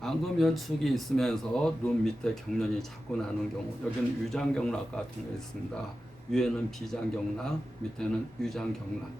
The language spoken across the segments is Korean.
안검연축이 있으면서 눈 밑에 경련이 자꾸 나는 경우 여기는 유장경락 같은 게 있습니다. 위에는 비장경락, 밑에는 유장경락.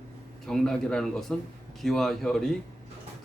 경락이라는 것은 기와 혈이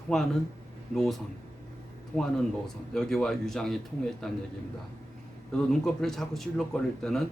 통하는 노선, 통하는 노선. 여기와 유장이 통해 있다는 얘기입니다. 그래서 눈꺼풀이 자꾸 실룩거릴 때는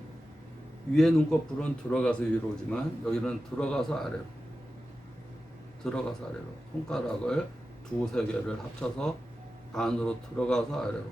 위에 눈꺼풀은 들어가서 위로 오지만 여기는 들어가서 아래로 들어가서 아래로 손가락을 두세 개를 합쳐서 안으로 들어가서 아래로.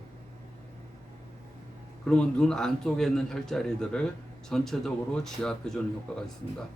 그러면 눈 안쪽에 있는 혈자리들을 전체적으로 지압해 주는 효과가 있습니다.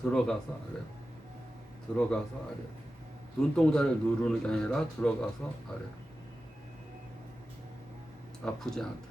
들어가서 아래로. 들어가서 아래로. 눈동자를 누르는 게 아니라 들어가서 아래로. 아프지 않게.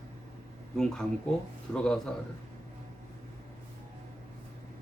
눈 감고 들어가서 아래로.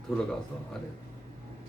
들어가서 아래로.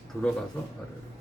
들어가서 아래로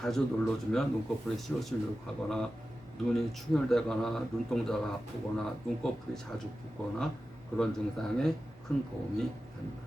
자주 눌러주면 눈꺼풀이 시옷시룩하거나 눈이 충혈되거나 눈동자가 아프거나 눈꺼풀이 자주 붓거나 그런 증상에 큰 도움이 됩니다.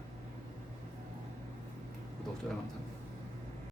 구독자 감사합니다.